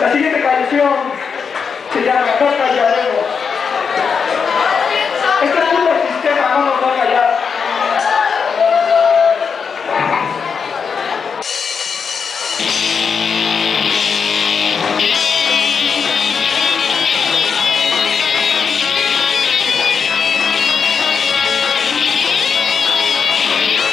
La siguiente canción se llama Toca y Haremos.